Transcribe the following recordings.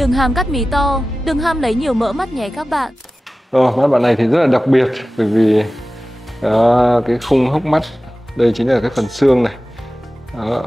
Đừng ham cắt mí to, đừng ham lấy nhiều mỡ mắt nhé các bạn. Rồi, mắt bạn này thì rất là đặc biệt bởi vì đó, cái khung hốc mắt đây chính là cái phần xương này. Đó,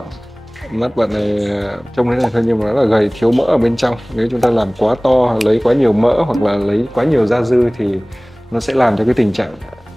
mắt bạn này trông thế này thôi nhưng mà nó là gầy thiếu mỡ ở bên trong. Nếu chúng ta làm quá to lấy quá nhiều mỡ hoặc là lấy quá nhiều da dư thì nó sẽ làm cho cái tình trạng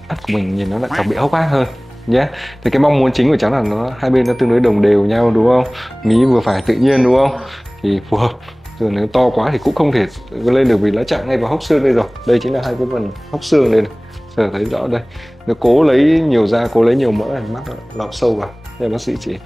mắt của mình nhìn nó lại càng bị hốc hác hơn nhé. Thì cái mong muốn chính của cháu là nó hai bên nó tương đối đồng đều nhau đúng không? Mí vừa phải tự nhiên đúng không? Thì phù hợp rồi nếu to quá thì cũng không thể lên được vì nó chạm ngay vào hốc xương đây rồi. Đây chính là hai cái phần hốc xương đây này. Giờ thấy rõ đây. Nó cố lấy nhiều da, cố lấy nhiều mỡ này, mắc lọc sâu vào. Nên bác sĩ chỉ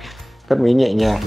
cắt mí nhẹ nhàng.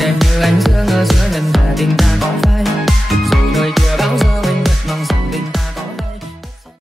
Đẹp như ánh dương ở giữa lần ta tình ta